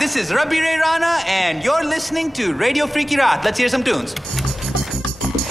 This is Rabi Ray Rana, and you're listening to Radio Free Kyrat. Let's hear some tunes.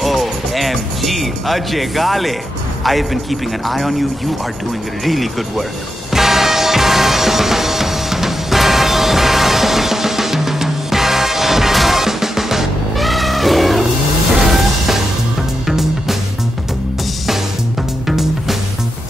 OMG, Ajay Ghale. I have been keeping an eye on you. You are doing really good work.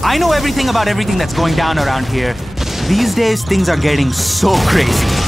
I know everything about everything that's going down around here. These days, things are getting so crazy.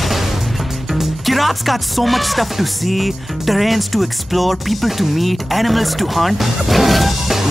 Kyrat's got so much stuff to see, terrains to explore, people to meet, animals to hunt,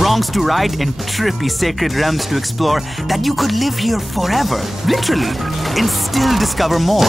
wrongs to right, and trippy sacred realms to explore that you could live here forever, literally, and still discover more.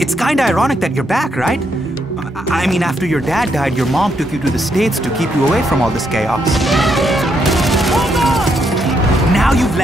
It's kinda ironic that you're back, right? I mean, after your dad died, your mom took you to the States to keep you away from all this chaos.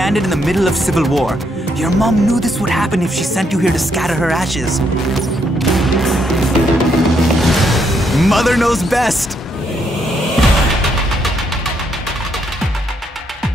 In the middle of civil war. Your mom knew this would happen if she sent you here to scatter her ashes. Mother knows best.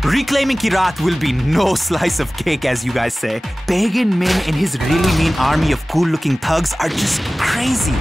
Reclaiming Kyrat will be no slice of cake, as you guys say. Pagan Min and his really mean army of cool looking thugs are just crazy.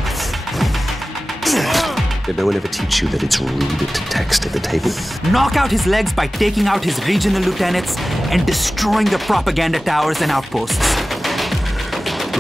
Did no one ever teach you that it's rude to text at the table? knock out his legs by taking out his regional lieutenants and destroying the propaganda towers and outposts.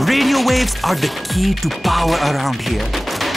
Radio waves are the key to power around here.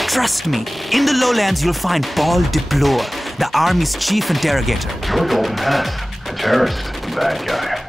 Trust me, in the lowlands you'll find Paul De Pleur, the army's chief interrogator. You're Golden Path, a terrorist, a bad guy.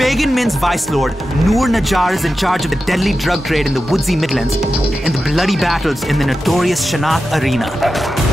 Pagan Min's vice lord, Noore Najjar, is in charge of the deadly drug trade in the woodsy Midlands and the bloody battles in the notorious Shanath Arena.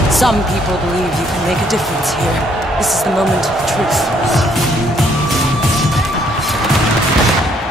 Some people believe you can make a difference here. This is the moment of truth.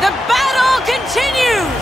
The battle continues!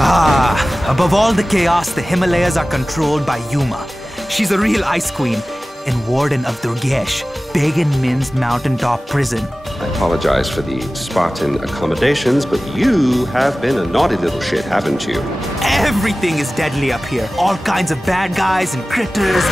Ah, above all the chaos, the Himalayas are controlled by Yuma. She's a real ice queen and warden of Durgesh, Pagan Min's mountaintop prison. I apologize for the Spartan accommodations, but you have been a naughty little shit, haven't you? Everything is deadly up here. All kinds of bad guys and critters.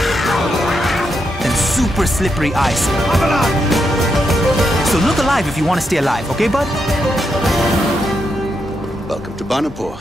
And super slippery ice. So look alive if you want to stay alive, okay, bud? Welcome to Banapur,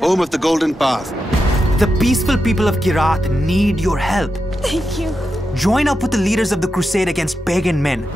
home of the Golden Path. The peaceful people of Kyrat need your help. Thank you. Join up with the leaders of the crusade against Pagan Min.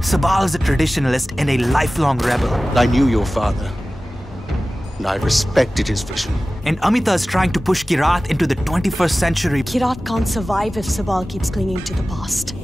Sabal is a traditionalist and a lifelong rebel. I knew your father, and I respected his vision. And Amita is trying to push Kyrat into the 21st century. Kyrat can't survive if Sabal keeps clinging to the past.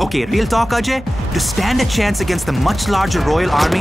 Okay, real talk, Ajay. To stand a chance against the much larger royal army,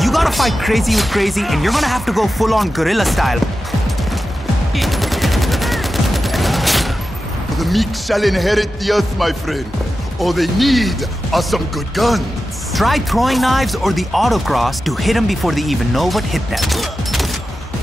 you gotta fight crazy with crazy, and you're gonna have to go full on guerrilla style. Meek shall inherit the earth, my friend. All they need are some good guns. Try throwing knives or the autocross to hit them before they even know what hit them.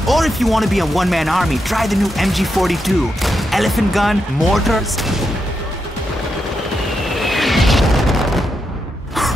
Or if you want to be a one man army, try the new MG 42. Elephant gun, mortars.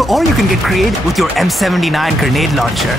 or you can get creative with your M79 grenade launcher.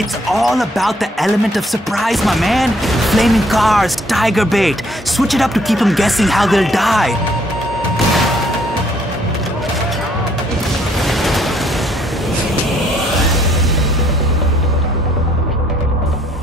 It's all about the element of surprise, my man. Flaming cars, tiger bait. Switch it up to keep them guessing how they'll die.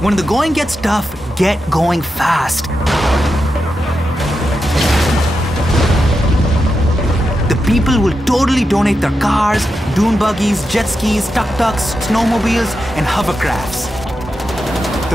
When the going gets tough, get going fast. The people will totally donate their cars, dune buggies, jet skis, tuk-tuks, snowmobiles, and hovercrafts.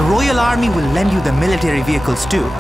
The Royal Army will lend you the military vehicles too,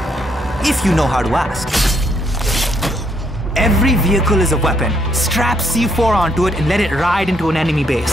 if you know how to ask. Every vehicle is a weapon. Strap C4 onto it and let it ride into an enemy base.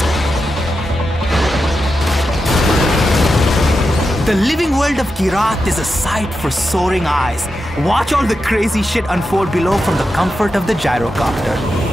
The living world of Kyrat is a sight for soaring eyes. Watch all the crazy shit unfold below from the comfort of the gyrocopter.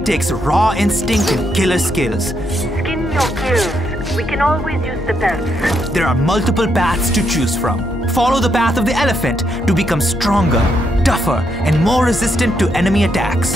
Victory takes raw instinct and killer skills. Skin your kills. We can always use the belts. There are multiple paths to choose from. Follow the path of the elephant to become stronger, tougher, and more resistant to enemy attacks.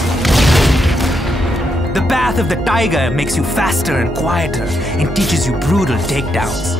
The path of the tiger makes you faster and quieter and teaches you brutal takedowns.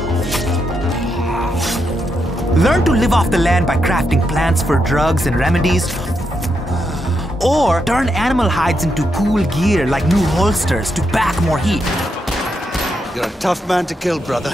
Learn to live off the land by crafting plants for drugs and remedies. Or turn animal hides into cool gear like new holsters to back more heat. You're a tough man to kill, brother.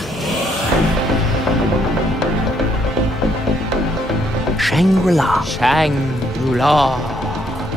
Shangri-La. Shangri-La.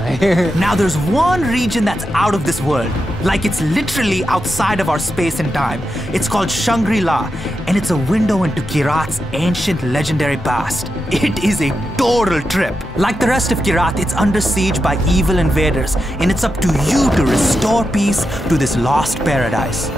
Now there's one region that's out of this world. Like it's literally outside of our space and time. It's called Shangri-La, and it's a window into Kyrat's ancient legendary past. It is a total trip. Like the rest of Kyrat, it's under siege by evil invaders, and it's up to you to restore peace to this lost paradise.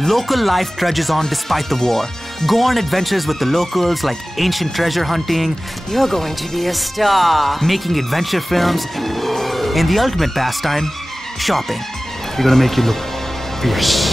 Local life trudges on despite the war. Go on adventures with the locals like ancient treasure hunting, You're going to be a star. making adventure films, and the ultimate pastime, shopping. We're gonna make you look fierce.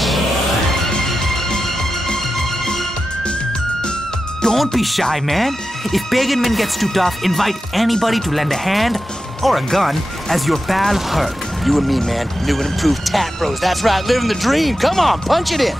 Don't be shy, man. If Pagan Min gets too tough, invite anybody to lend a hand or a gun as your pal Hurk. You and me, man. New and improved Tat Bros. That's right, living the dream. Come on, punch it in.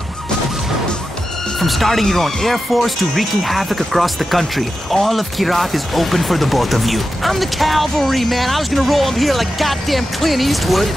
From starting your own air force to wreaking havoc across the country, all of Kyrat is open for the both of you. I'm the cavalry, man. I was gonna roll him here like goddamn Clint Eastwood.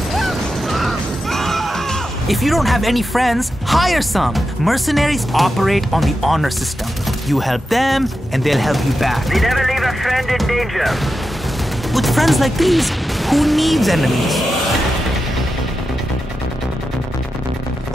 If you don't have any friends, hire some. Mercenaries operate on the honor system. You help them, and they'll help you back. We never leave a friend in danger. With friends like these, who needs enemies?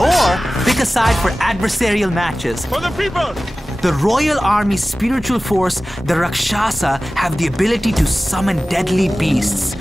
Or pick a side for adversarial matches. For the people! The Royal Army's spiritual force, the Rakshasa, have the ability to summon deadly beasts.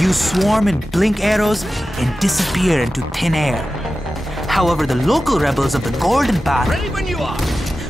Use swarm and blink arrows and disappear into thin air. However, the local rebels of the Golden Path Ready when you are.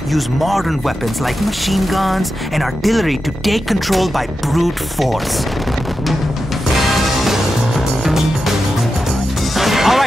use modern weapons like machine guns and artillery to take control by brute force.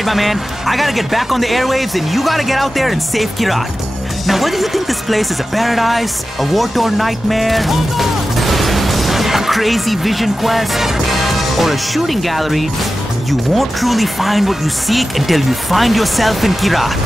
Right, my man, I gotta get back on the airwaves and you gotta get out there and save Kyrat. Now, whether you think this place is a paradise, a war torn nightmare, a crazy vision quest, or a shooting gallery, you won't truly find what you seek until you find yourself in Kyrat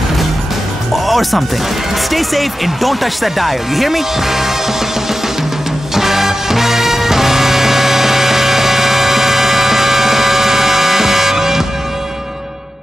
or something. Stay safe and don't touch that dial. You hear me?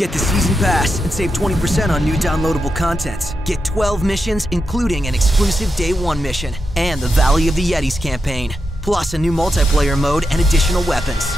Get the season pass and save 20% on new downloadable content. Get 12 missions, including an exclusive Day 1 mission and the Valley of the Yetis campaign, plus a new multiplayer mode and additional weapons.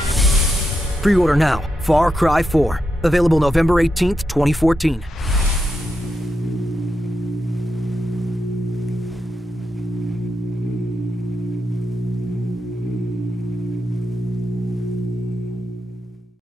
Pre order now Far Cry 4. Available November 18th, 2014.